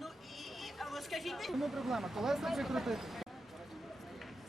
Ну і, і а скажіть, Чому проблема? Колеса прикрутити.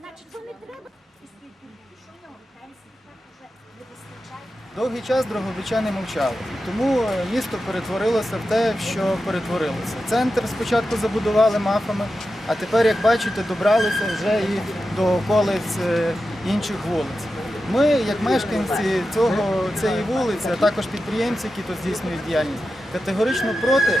Значить, то не треба. І скільки що в нього пенсії так уже не вистачає. Довгий час Дрогобичани мовчали. Тому е, місто перетворилося в те, що перетворилося. Центр спочатку забудували мафами, а тепер, як бачите, добралися вже і до околиць е, інших вулиць. Ми, як мешканці цього, цієї вулиці, а також підприємці, які тут здійснюють діяльність, категорично проти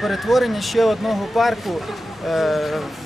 перетворення ще одного парку е,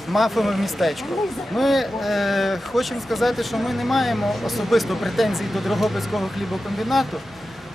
в мафове містечко. Ми е, хочемо сказати, що ми не маємо особисто претензій до Дрогобицького хлібокомбінату.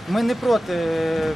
Ми не проти е,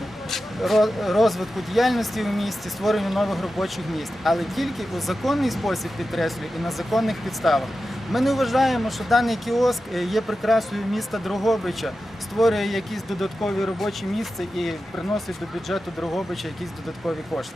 розвитку діяльності в місті, створенню нових робочих місць, але тільки у законний спосіб підкреслюю і на законних підставах. Ми не вважаємо, що даний кіоск е, є прикрасою міста Дрогобича, створює якісь додаткові робочі місця і приносить до бюджету Дрогобича якісь додаткові кошти.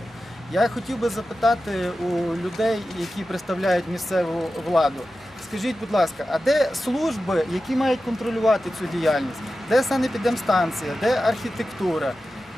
Я хотів би запитати у людей, які представляють місцеву владу. Скажіть, будь ласка, а де служби, які мають контролювати цю діяльність? Де санепідемстанція, де архітектура,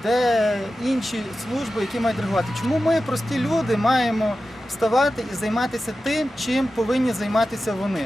де інші служби, які мають реагувати? Чому ми, прості люди, маємо вставати і займатися тим, чим повинні займатися вони?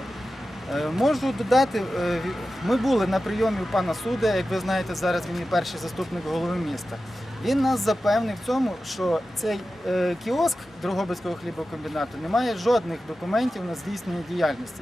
Е, Можу додати, е, ми були на прийомі у пана Суда, як ви знаєте, зараз він є перший заступник голови міста. Він нас запевнив в цьому, що цей е, кіоск Дрогобицького хлібокомбінату не має жодних документів на здійснення діяльності.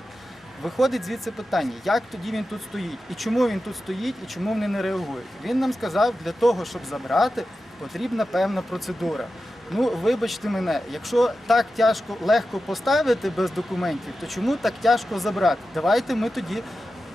Виходить звідси питання, як тоді він тут стоїть, і чому він тут стоїть, і чому вони не реагують. Він нам сказав, для того, щоб забрати, потрібна певна процедура. Ну, вибачте мене, якщо так тяжко легко поставити без документів, то чому так тяжко забрати? Давайте ми тоді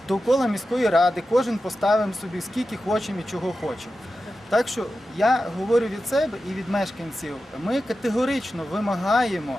довкола міської ради кожен поставимо собі скільки хочемо і чого хочемо. Так що я говорю від себе і від мешканців, ми категорично вимагаємо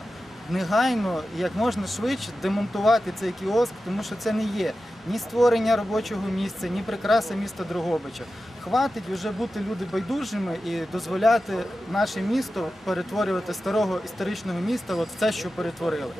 негайно як можна швидше демонтувати цей кіоск, тому що це не є ні створення робочого місця, ні прикраса міста Дрогобича. Хватить вже бути люди байдужими і дозволяти наше місто перетворювати старого історичного міста от в те, що перетворили.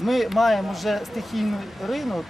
Ми маємо вже стихійний ринок.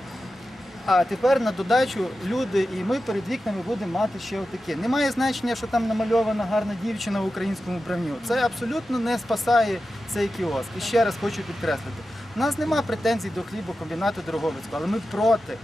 А тепер на додачу люди і ми перед вікнами будемо мати ще отаке. Немає значення, що там намальована гарна дівчина в українському вбранню. Це абсолютно не спасає цей кіоск. І ще раз хочу підкреслити: у нас немає претензій до хлібокомбінату Дороговицького, але ми проти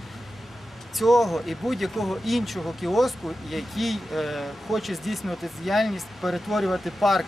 цього і будь-якого іншого кіоску, який е, хоче здійснювати діяльність, перетворювати парк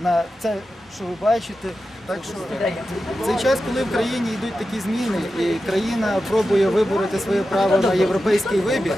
на це, що ви бачите. Так що цей час, коли в країні йдуть такі зміни, і країна пробує вибороти своє право на європейський вибір,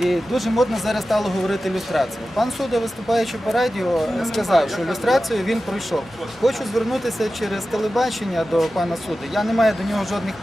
і дуже модно зараз стало говорити люстрацію. Пан Суда, виступаючи по радіо, сказав, що люстрацію він пройшов. Хочу звернутися через телебачення до пана Суди. Я не маю до нього жодних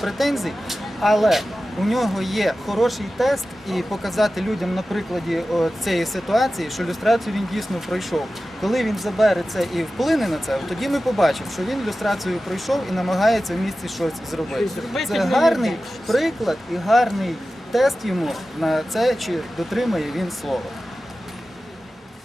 претензій, але у нього є хороший тест і показати людям на прикладі цієї ситуації, що люстрацію він дійсно пройшов. Коли він забере це і вплине на це, тоді ми побачимо, що він люстрацію пройшов і намагається в місті щось зробити. Це гарний приклад і гарний тест йому на це, чи дотримає він слова.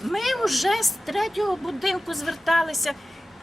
Ми вже з третього будинку зверталися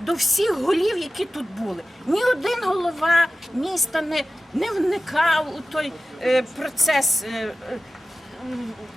до всіх голів, які тут були. Ні один голова міста не, не вникав у той е, процес. Е,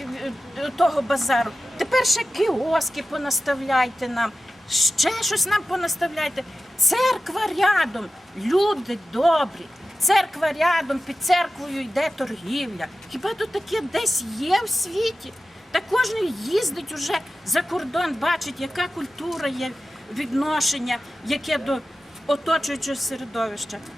е, е, того базару. Тепер ще кіоски понаставляйте нам, ще щось нам понаставляйте. Церква рядом, люди добрі. Церква рядом, під церквою йде торгівля. Хіба тут таке десь є в світі? Та кожен їздить уже за кордон, бачить, яка культура є, відношення, яке до оточуючого середовища.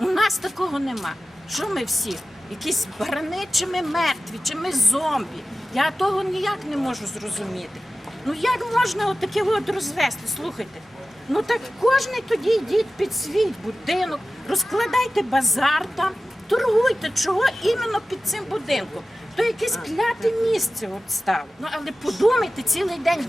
У нас такого нема. Що ми всі? Якісь барани, чи ми мертві, чи ми зомбі. Я того ніяк не можу зрозуміти. Ну як можна отаке от розвести? Слухайте. Ну так кожний тоді йдіть під свій будинок, розкладайте базар там, торгуйте, чого іменно під цим будинком. То якесь кляте місце от стало. Ну але подумайте, цілий день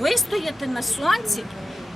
вистояти на сонці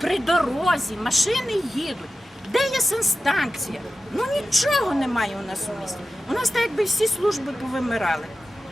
при дорозі, машини їдуть. Де є санстанція? Ну нічого немає у нас у місті. У нас так якби всі служби повимирали.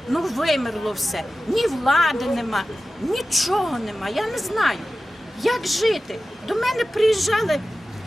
Ну вимерло все. Ні влади нема, нічого нема. Я не знаю, як жити. До мене приїжджали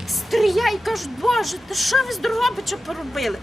стрія і кажуть, Боже, ти що ви з Дрогобича поробили?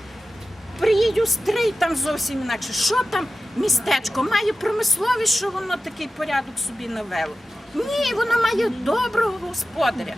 Приїдь стрий там зовсім інакше. Що там містечко? Має промисловість, що воно такий порядок собі навело. Ні, воно має доброго господаря.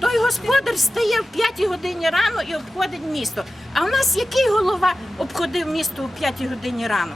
Той господар встає в 5 годині рано і обходить місто. А в нас який голова обходив місто о 5 годині рано?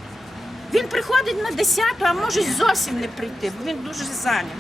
Він приходить на 10, а може зовсім не прийти, бо він дуже зайнятий.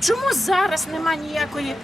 Чому зараз немає ніякої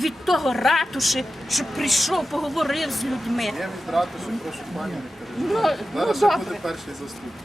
від того ратуші, щоб прийшов, поговорив з людьми? Я від ратуші прошу пані не Ну, ну Зараз ще добре, буде перший заступник.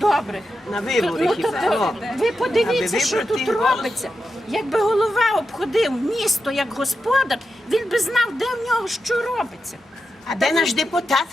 добре. На вибори Ну, хіба? то, то, Ну. ви подивіться, що тут голос. робиться. Якби голова обходив місто як господар, він би знав, де в нього що робиться. А де наш депутат?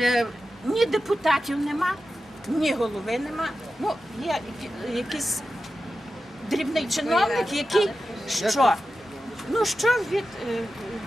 Е, ні депутатів нема, ні голови нема. Ну, є які- якийсь дрібний чиновник, який що? Ну що від е,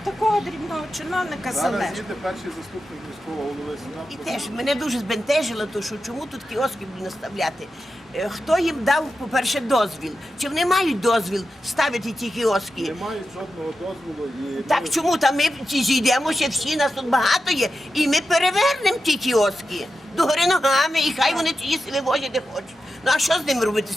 такого дрібного чиновника Зараз залежить? їде перший заступник міського голови І теж мене дуже збентежило, то що чому тут кіоски будуть наставляти? Е, Хто їм дав, по-перше, дозвіл? Чи вони мають дозвіл ставити ті кіоски? Не мають жодного дозволу і Так чому там ми ті зійдемо ще всі, нас тут багато є, і ми перевернемо ті кіоски догори ногами, і хай вони ті собі возять де хочуть. Ну а що з ними робити з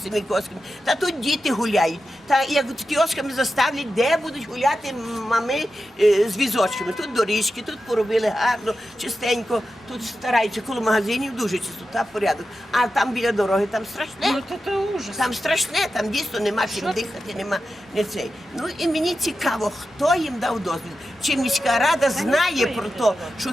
цими кіосками? Та тут діти гуляють. Та як з кіосками заставлять, де будуть гуляти мами е, з візочками. Тут доріжки, тут поробили гарно, чистенько, тут стараються коло магазинів, дуже чистота, порядок. А там біля дороги там страшне. Ну то, то ужас. Там страшне, там дійсно нема чим дихати, нема не цей. Ну і мені цікаво, хто їм дав дозвіл. Чи міська рада знає про те, що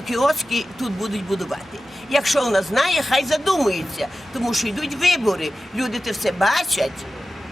кіоски тут будуть будувати. Якщо вона знає, хай задумується, тому що йдуть вибори. Люди це все бачать.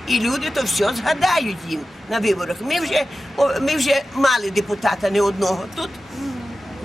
І люди то все згадають їм на виборах. Ми вже, ми вже мали депутата не одного. Тут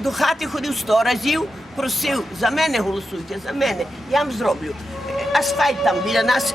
до хати ходив сто разів, просив за мене голосуйте, за мене. Я вам зроблю. Асфальт там біля нас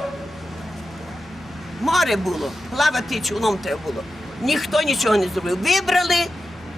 море було, плавати човном треба було. Ніхто нічого не зробив. Вибрали,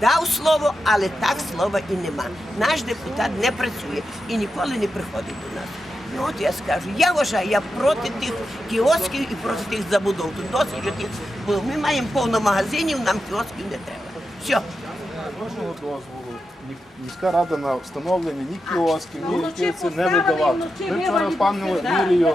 дав слово, але так слова і нема. Наш депутат не працює і ніколи не приходить до нас. Ну от я скажу, я вважаю, я проти тих кіосків і проти тих забудов. Тут досить вже тих було. Ми маємо повно магазинів, нам кіосків не треба. Все. жодного дозволу. Ні- Міська рада на встановлення ні кіосків, ні які не видавала. Ми вчора пану Юрію,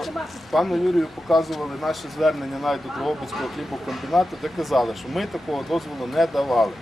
пану Юрію показували наше звернення навіть до Дрогобицького хлібокомбінату, де казали, що ми такого дозволу не давали.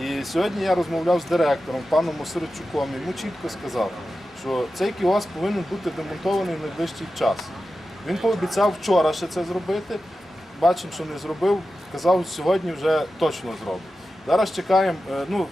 І сьогодні я розмовляв з директором, паном Мосирчуком, йому чітко сказав, що цей кіоск повинен бути демонтований в найближчий час. Він пообіцяв вчора ще це зробити. Бачимо, що не зробив. Казав, сьогодні вже точно зробить. Зараз чекаємо. е, Ну,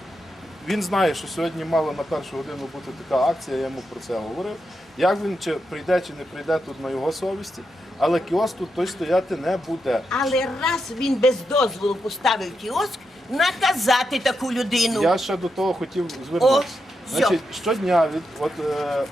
він знає, що сьогодні мала на першу годину бути така акція, я йому про це говорив. Як він чи прийде, чи не прийде тут на його совісті, але кіоск тут той стояти не буде. Але раз він без дозволу поставив кіоск, наказати таку людину. Я ще до того хотів звернутися. О, Значить, щодня від от е,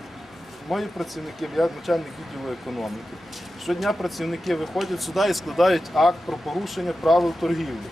мої працівники, я начальник відділу економіки. Щодня працівники виходять сюди і складають акт про порушення правил торгівлі.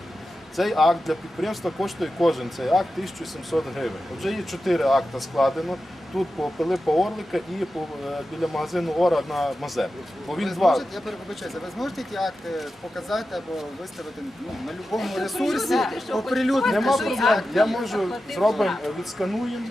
Цей акт для підприємства коштує кожен цей акт 1700 гривень. От вже є чотири акта складено. Тут по Пилипа Орлика і по, е, біля магазину Ора на Мазеп. Бо він Ви два. зможете, я перебачаюся, ви зможете ті акти показати або виставити ну, на будь-якому ресурсі, оприлюднити? Нема проблем. Я можу зробимо, е, відскануємо.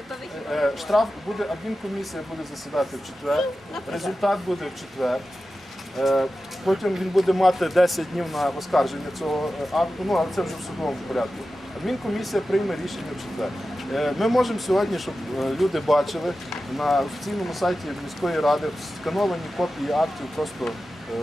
Е, Штраф буде, адмінкомісія буде засідати в четвер. Результат буде в четвер. Е, Потім він буде мати 10 днів на оскарження цього е, акту, ну але це вже в судовому порядку. Адмінкомісія прийме рішення в четвер. Е, Ми можемо сьогодні, щоб е, люди бачили на офіційному сайті міської ради скановані копії актів просто е,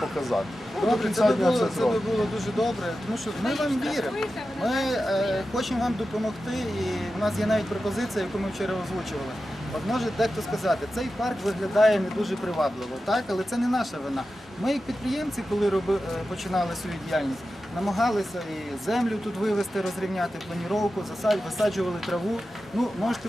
показати. До Добре, це би було, це це би було дуже добре, тому що ми вам віримо. Ми е, хочемо вам допомогти, і в нас є навіть пропозиція, яку ми вчора озвучували. От може дехто сказати, цей парк виглядає не дуже привабливо, так, але це не наша вина. Ми, як підприємці, коли роби, е, починали свою діяльність, намагалися і землю тут вивести, розрівняти, планіровку, висаджували траву. Ну, можете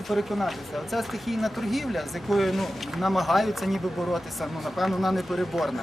переконатися, оця стихійна торгівля, з якою ну, намагаються ніби боротися, ну напевно, вона не переборна.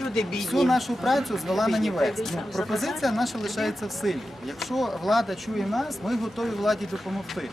Люди Всю нашу працю звела на нівець. Ну, пропозиція наша лишається в силі. Якщо влада чує нас, ми готові владі допомогти.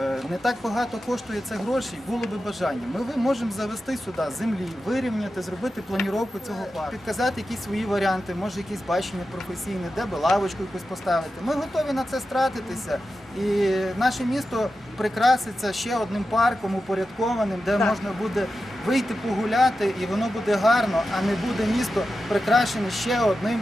Е, Не так багато коштує це грошей, було би бажання. Ми можемо завести сюди землі, вирівняти, зробити планіровку цього парку, підказати якісь свої варіанти, може якісь бачення професійне, де би лавочку якусь поставити. Ми готові на це стратитися. І наше місто прикраситься ще одним парком упорядкованим, де можна буде вийти погуляти, і воно буде гарно, а не буде місто прикрашене ще одним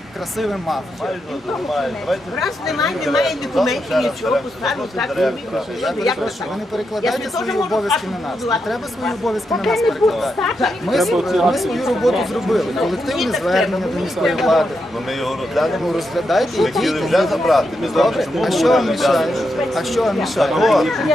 красивим мафом. Раз немає, немає документів, нічого, поставив так. Я Як так? ви не перекладайте свої обов'язки на нас. Не треба свої обов'язки на нас перекладати. Ми, ми свою роботу зробили. Колективне звернення до міської влади. Ну, ми його розглянемо. Ну розглядайте і дійте. Добре, а що вам мішає? А що вам мішає?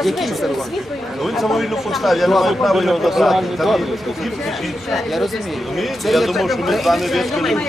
Який закон? Він самовільно поставив, я не маю права його забрати. Там є. Я розумію. Я думав, що ми з вами вискажемо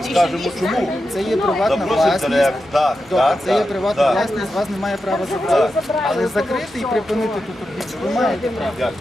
і скажемо чому. Це є приватна Запросить власність. директор. Так, Добре, так, це є так, приватна так. власність, вас немає права забрати. Але закрити і припинити тут торгівлю ви маєте право. Як?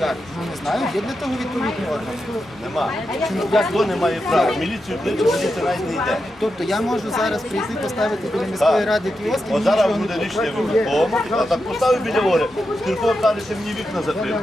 Як? Не знаю, є для того відповідні органи. Нема. Ніхто не має права. Міліцію кличе, міліція навіть не йде. Тобто я можу зараз прийти поставити біля міської ради кіоски. От зараз нічого не буде рішення виконкому, а так поставив біля гори. Скільки що мені вікна закрив.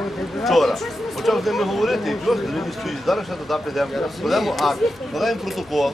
Вчора. Почав з ними говорити, і стоїть. Зараз ще туди підемо. Складемо акт, складаємо протокол.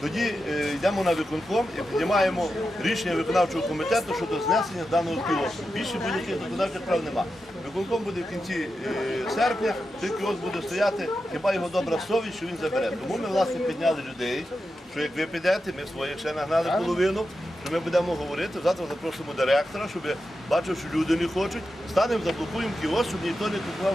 Тоді е, йдемо на виконком і піднімаємо рішення виконавчого комітету щодо знесення даного кіоску. Більше будь-яких законодавчих прав нема. Виконком буде в кінці е, серпня, цей кіоск буде стояти, хіба його добра совість, що він забере. Тому ми власне підняли людей, що як ви підете, ми своїх ще нагнали половину, що ми будемо говорити, завтра запросимо директора, щоб бачив, що люди не хочуть, станемо, заблокуємо кіоск, щоб ніхто не купував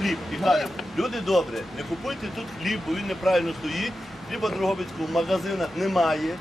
хліб. І кажемо, люди добре, не купуйте тут хліб, бо він неправильно стоїть, хліба Дрогобицького в магазинах немає.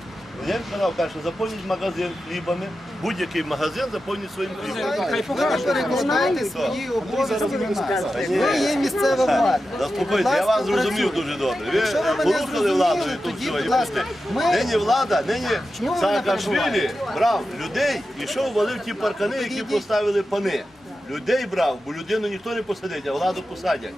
Я їм сказав, каже, заповніть магазин хлібами, будь-який магазин заповніть своїм хлібом. Ви не перекладаєте свої обов'язки нас. Ви є місцева влада. Заспокойте, я вас зрозумів дуже добре. Ви Якщо ви мене порушили зрозуміли, владу і тут тоді, все, і будь ласка, пішли. ми- Нині влада, нині Чому ви мене Саакашвілі брав людей, ішов, валив ті паркани, які Підійдіть. поставили пани. Людей брав, бо людину ніхто не посадить, а владу посадять.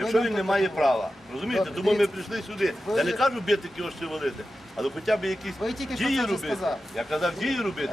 Якщо він не має права. Розумієте? Тому ми прийшли сюди. Я не кажу бити кіошки валити, але хоча б якісь дії робити. Я казав, дії робити.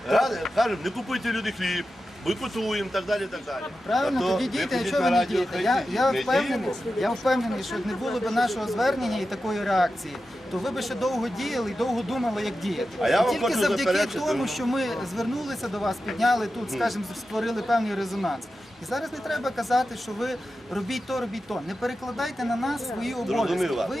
Е, Кажемо, не купуйте люди хліб, бойкотуємо, так далі, так далі. Правильно, А то тоді дійте, якщо на ви не радіо, дієте. хай Я, я впевнений, я впевнений, що не було б нашого звернення і такої реакції, то ви б ще довго діяли і довго думали, як діяти. А я І вам Тільки хочу завдяки заперечити. тому, що ми звернулися до вас, підняли тут, скажімо, створили певний резонанс. І зараз не треба казати, що ви робіть то, робіть то. Не перекладайте на нас свої обов'язки. Ви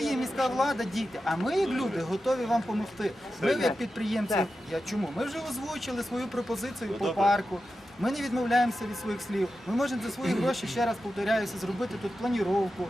є міська влада, діти, а ми, як люди, готові вам допомогти. Ми, як підприємці, я чому? Ми вже озвучили свою пропозицію по добре. парку. Ми не відмовляємося від своїх слів. Ми можемо за свої гроші, ще раз повторяюся, зробити тут планіровку,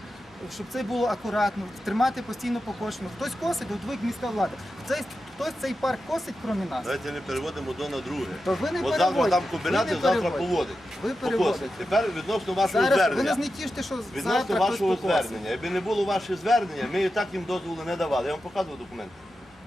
щоб це було акуратно, тримати постійно покошено. Хтось косить, от ви міська влада. Хтось, хтось цей парк косить, крім нас. Давайте не переводимо одно на друге. То ви не От завтра переводьте. там комбінати, Ви не завтра переводьте. поводить. Ви Покосить. переводите. Тепер відносно вашого Зараз ви звернення. не знетіште, що Відносно завтра хтось вашого покосить. звернення. Якби не було ваше звернення, ми і так їм дозволу не давали. Я вам показував документи.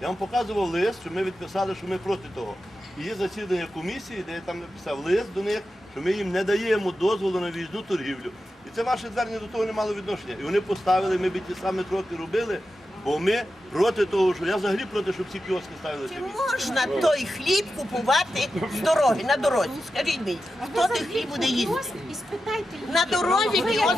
Я вам показував лист, що ми відписали, що ми проти того. І є засідання комісії, де я там написав лист до них, що ми їм не даємо дозволу на в'їзну торгівлю. І це ваше звернення до того не мало відношення. І вони поставили, ми б ті самі кроки робили, бо ми проти того, що я взагалі проти, щоб ці кіоски ставилися. Чи можна той хліб купувати з дороги, на дорозі? Скажіть мені, хто той хліб буде їсти? І спитайте її. На дорозі Ви, кіоск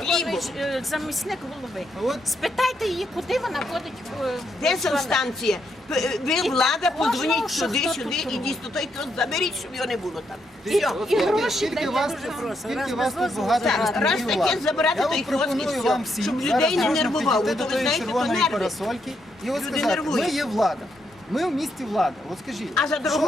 хлібу. е, замісник голови. От. Спитайте її, куди вона ходить. е, Де в ця туалет. станція? П- Ви І влада, подзвоніть що сюди, хто сюди тут і робить? дійсно той кіоск заберіть, щоб його не було там. Все. І гроші скільки дайте вас, дуже просто. скільки Раз вас тут багато Так, раз представників таке влади. забирати Я той вам кіоск і пропоную все, вам всім щоб зараз людей не можна нервувало, підійти бо до ви тої знаєте, то червоної нерви. парасольки і от Люди сказати, ми нервують. є влада. Ми в місті влада. От скажіть. А за що-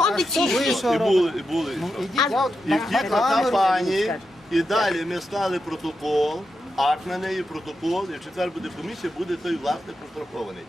ви що І робите? були, і були. і Ну, ідіть, я от І на втікла та камеру. пані, і далі ми склали протокол, акт на неї, протокол, і в четвер буде комісія, буде той власник пострахований.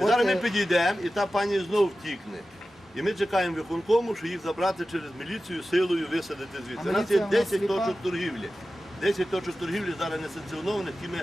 І От, зараз ми е, підійдемо, і та пані знову втікне. І ми чекаємо виконкому, що їх забрати через міліцію силою висадити звідси. А У нас є міліція нас 10 сліпа? точок торгівлі. 10 точок торгівлі зараз не санкціонованих, і ми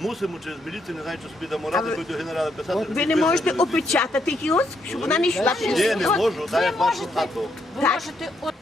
мусимо через міліцію, не знаю, що собі дамо ради, хоч до генерала писати. щоб Ви не можете опечатати кіоск, щоб вона не йшла через Ні, не можу, як вашу хату. Ви Так. можете от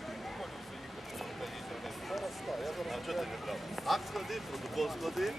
А що ти не брав? Акт склади, протокол склади.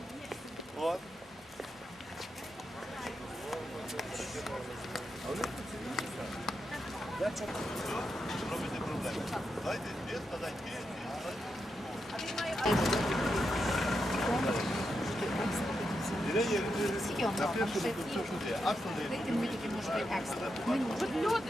От. Робите проблеми. Дайте дві, складайте дві, Ірині, напишу, що ти. Акт склади.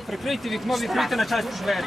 Прикрийте вікно, відкрийте на час двері.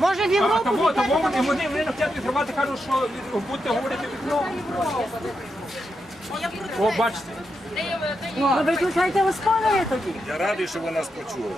Може в Європу того вони, вони, вони не хочуть відкривати, кажуть, що від- будете говорити вікно. О, бачите. Ну, викликайте господаря тоді. Я радий, що ви нас почули.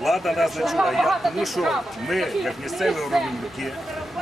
Влада нас не чула. Я, тому що ми, як місцеві робітники,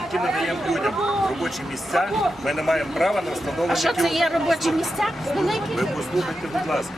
які надаємо людям робочі місця, ми не маємо права на А встановлення що це є робочі місця? Великі? Ви послухайте, будь ласка.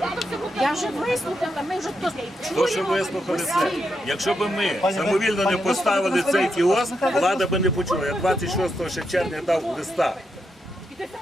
Я вже вислухала, ми вже то То, що вислухали це, якщо б ми самовільно не поставили цей кіоск, влада би не почула. Я 26 ще червня дав листа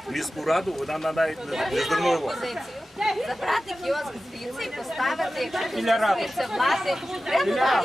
міську раду, вона на- навіть не, не звернула. Забрати кіоск звідси ради. це влади. Біля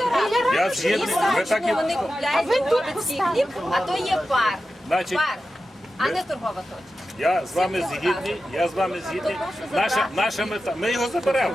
Я згідний, ви так і Вони купляють дрогобицький хліб, а то є парк. Значить, Парк, а не торгова точка. Я з вами згідний, я з вами згідний. Наша, наша мета, ми його заберемо.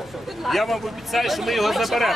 Я вам обіцяю, що ми його заберемо.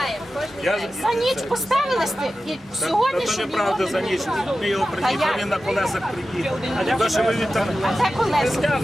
Я, За ніч поставились ти і сьогодні, та то щоб неправда за ніч. Ми його приїхали, він на колесах приїхав. То, що ви від там Це колеса.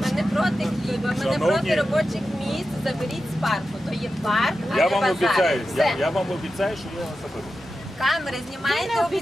Ми не проти хліба, ми не проти робочих місць. Заберіть з парку. То є парк, а Я не вам базар. обіцяю, я, я вам обіцяю, що я його заберу. Камери знімаєте, А ви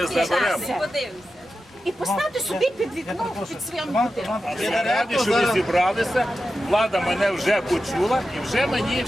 Ми заберемо. Подивимося. і поставте собі під вікном під своїм будинком. Я радий, що ви зібралися. Влада мене вже почула і вже мені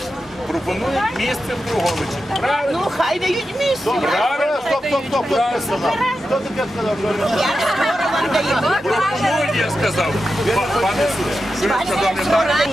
пропонує місце в Друговичі. Правильно? Ну, хай дають місце. Правильно? Стоп, стоп, стоп, хто таке сказав? Хто таке сказав? що Я скоро вам даю. Пропонують, я сказав. Па- Пане суд, що я сказав не так?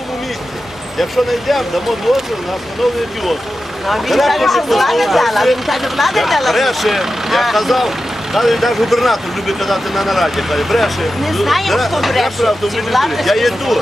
Якщо не йдемо, дамо дозвіл на встановлення кіоску. А він каже, що влада дала. Він каже, влада дала. Бреше, як казав, навіть губернатор любить казати на нараді, каже, бреше. Не знаємо, хто бреше, чи влада. Я є тут.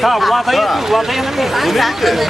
Так, влада є тут, влада є на місці.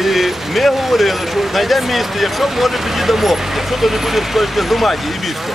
І ми говорили, що знайдемо місце, якщо може підійдемо, якщо то не буде шкодити громаді і місто.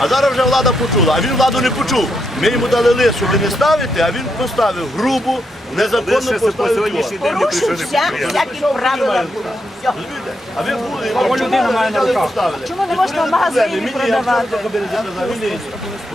А зараз вже влада почула, а він владу не почув. Ми йому дали лист, щоб не ставити, а він поставив грубу, незаконно Лише по сьогоднішній день не прийшов Порушив не вся, підприємство. всякі правила. Розумієте? А ви були, Кого людина має на руках? Чому не можна в магазині продавати?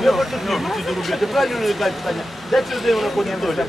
Ви хочете хліб заробити, правильно не дають питання. Де через день вона доля?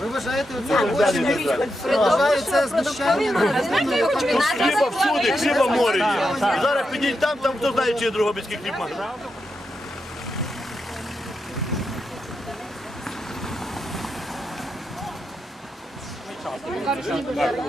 Ви вважаєте оце місце? Це знущання над людиною, яка Хліба всюди, хліба море є. Зараз підіть там, там хто знає, чи є Дрогобицький хліб магазин.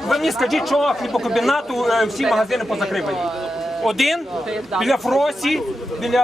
Ви мені скажіть, чого хлібокомбінату е, всі магазини позакривані. Один біля Фросі, біля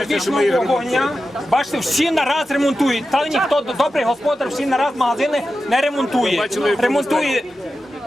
е, вічного вогня. Бачите, всі нараз ремонтують. Та ніхто добрий господар, всі нараз магазини не ремонтує. Ремонтує,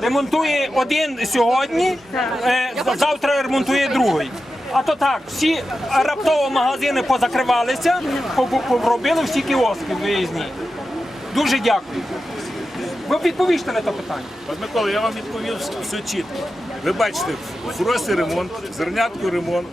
ремонтує один сьогодні, е, завтра ремонтує другий. А то так, всі раптово магазини позакривалися, поробили всі кіоски виїзні. Дуже дякую. Ви відповісте на це питання. От Микола, я вам відповів все чітко. Ви бачите, в Фросі ремонт, зернятку ремонт.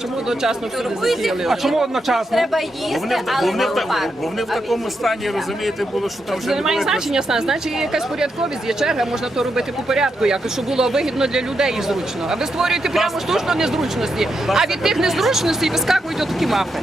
Турбуйте А чому одночасно? Треба Бо вони, бо але вони, не в та- бо вони в такому стані, розумієте, було, що там вже Це не не має було значення стан, значить є якась порядковість, є черга, можна то робити по порядку, якось, щоб було вигідно для людей і зручно. А ви створюєте прямо штучно незручності. А від тих незручностей вискакують отакі мапи.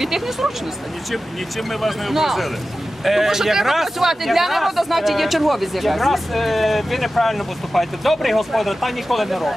Від тих незручностей. Нічим, нічим ми вас не Ну. образили. Тому що треба працювати для якраз, народу, значить є е, черговість якась. Якраз е, ви неправильно поступаєте. Добрий господар так ніколи не робить.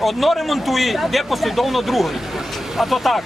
Одно ремонтує, йде послідовно другий. А то так,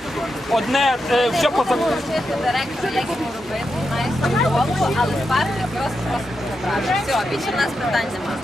одне е, все по закону. Вчити директора, як йому робити, має свою голову, але парку якраз просто забрати. Все, більше в нас питань немає.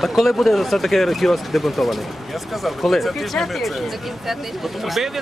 Так коли буде все-таки кіоск демонтований? Я сказав, Коли? це тиждень ми це. До кінця тижня. Вивезли